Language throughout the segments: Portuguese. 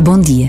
Bom dia.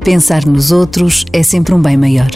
Pensar nos outros é sempre um bem maior.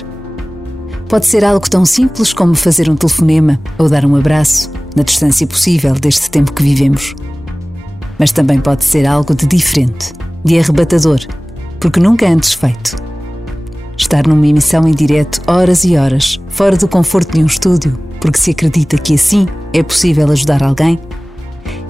Pode ser algo tão simples como fazer um telefonema ou dar um abraço, na distância possível deste tempo que vivemos. Mas também pode ser algo de diferente, de arrebatador, porque nunca antes feito. Estar numa emissão em direto horas e horas, fora do conforto de um estúdio, porque se acredita que assim é possível ajudar alguém,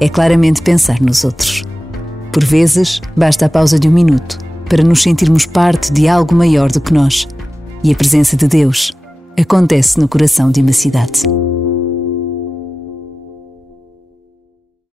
é claramente pensar nos outros. Por vezes, basta a pausa de um minuto para nos sentirmos parte de algo maior do que nós. E a presença de Deus acontece no coração de uma cidade.